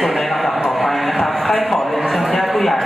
ส่วนในลำดับต่อไปนะครับให้ขอเรียนเชิญญาติผู้ใหญ่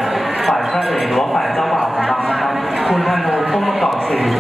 ฝ่ายพระเอกหรือว่าฝ่ายเจ้าบ่าวของเรานะครับ คุณธนูผู้ประกอบศิลป์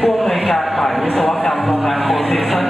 ผู้อำนวยการฝ่ายวิศวกรรมโรงงานโคซิสัน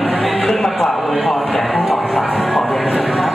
ขึ้นมากล่าวอวยพรแก่ผู้ต่อสายขอเรียนเชิญครับ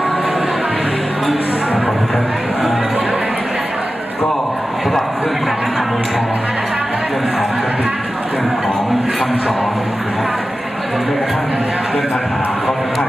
ขอบคุณครับก็สำหรับเรื่องของคำอวยพรเรื่องของกติกเรื่องของคำสอนนะครับหรือแม้กระทั่งเรื่องคาถาก็ได้ค่ายกันมาแ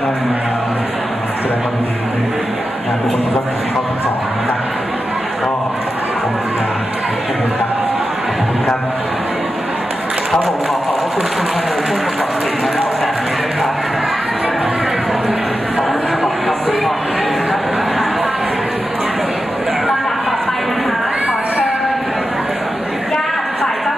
ได้มาแสดงความยินดีในงานบุคคลสมรสของเขาทั้งสองนะครับ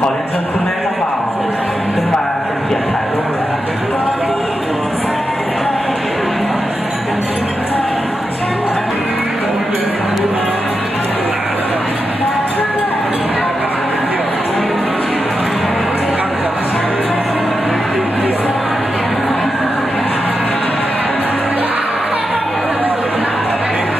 ขอเรียนเชิญคุณแม่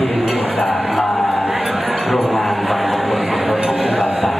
ที่ได้มีโอกาสมาร่วมงานวันมงคลสมรสของผู้บ่าวสาว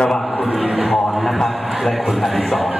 ระหว่างคุณยินทรนะครับและคุณอดิศร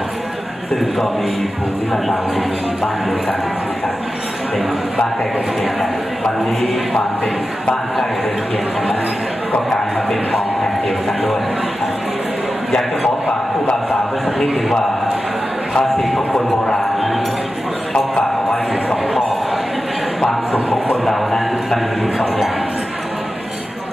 ซึ่งก็มีภูมิลำเนาอยู่ในบ้านเดียวกันนะครับเป็นบ้านใกล้เรือนเคียงกันวันนี้ความเป็นบ้านใกล้เรือนเคียงกันนั้นก็กลายมาเป็นทองแผ่นเดียวกันด้วยอยากจะขอฝากผู้บ่าวสาวไว้สักนิดหนึ่งว่าภาษิตของคนโบ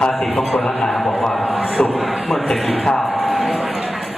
ภาษิตของคนล้านนาบอกว่าสุขเมื่อจะกินข้าว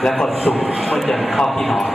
แล้วก็สุขเมื่อจะเข้าที่นอน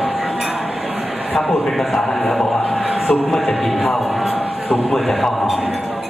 ถ้าพูดเป็นภาษาเหนือบอกว่า สุขเมื่อจะกินข้าวสุขเมื่อจะเข้านอน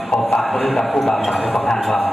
ขอฝากเรื่องกับผู้บ่าวสาวทั้งสองท่านว่า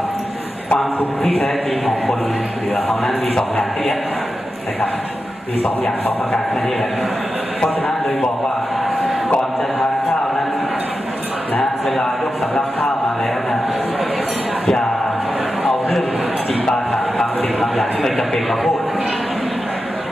ความสุขที่แท้จริงของคนเหนือเขานั้นมีสองอย่างที่เนี้ยนะครับ มีสองอย่างสองประการแค่นี้แหละเพราะฉะนั้นเลยบอกว่าก่อนจะทานข้าวนั้นนะเวลายกสำรับข้าวมาแล้วนะ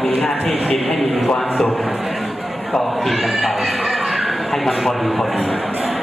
มีหน้าที่กินให้มีความสุขก็กินกันไปให้มันพอดีพอดี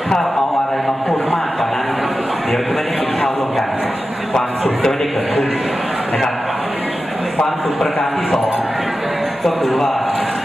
ถ้าเอาอะไรมาพูดมากกว่านั้น เดี๋ยวจะไม่ได้กินข้าวร่วมกัน ความสุขจะไม่ได้เกิดขึ้นนะครับ ความสุขประการที่สองก็คือว่า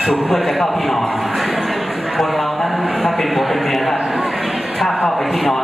สุขเพื่อจะเข้าที่นอน คนเรานั้นถ้าเป็นผัวเป็นเมียนะถ้าเข้าไปที่นอน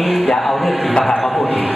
นี้อย่าเอาเรื่องสีปัญหามาพูดอีก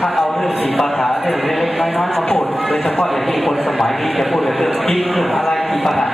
ถ้าเอาเรื่องสีปัญหาเรื่องเล็กๆน้อยๆมาพูดโดยเฉพาะอย่างที่คนสมัยนี้จะพูดเรื่องพิษเรื่องอะไรสีปัญหา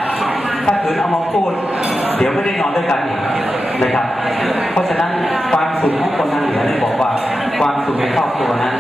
ถ้าขืนเอามาพูด เดี๋ยวไม่ได้นอนด้วยกันอีกนะครับ เพราะฉะนั้นความสุขของคนทางเหนือเนี่ยบอกว่า ความสุขในครอบครัวนั้น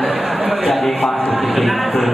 จะมีความสุขจริงๆคือ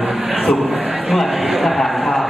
สุขเมื่อรับประทานข้าว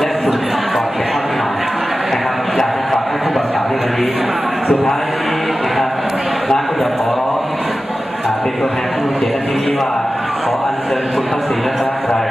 และสุขก่อนจะเข้าที่นอนนะครับอยากจะฝากให้ผู้บังคับในวันนี้สุดท้ายนี้นะครับน้าก็อยากขอ อ่าเป็นตัวแทนผู้เขียนที่นี้ว่า ขออัญเชิญคุณพระศรีรัตนตรัย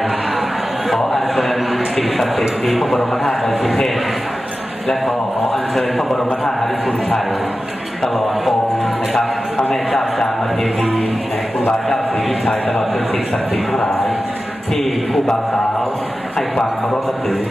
ขออัญเชิญสิ่ง ศักดิ์สิทธิ์ที่พระบรมธาตุดอยสุเทพและขอขออัญเชิญพระบรมธาตุอริพุนชัยตลอดองค์นะครับพระแม่เจ้าจามเทวีในครูบาเจ้าศรีวิชัยตลอดจนสิ่งศักดิ์สิทธิ์ทั้งหลาย ที่ผู้บ่าวสาวให้ความเคารพนับถือ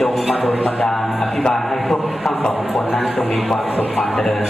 จงมาโดนบันดาลอภิบาลให้พวกทั้งสองคนนั้นจงมีความสุขความเจริญ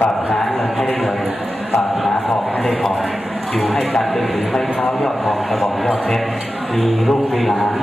ปรารถนาเงินให้ได้เงินปรารถนาทองให้ได้ทอง อยู่ให้กันเป็นถึงไม่เท้ายอดทองกระบอกยอดเพชรมีลูกมีหลาน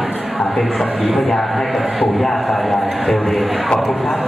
เป็นสักขีพยานให้กับปู่ย่าตายายเร็วๆขอบคุณครับ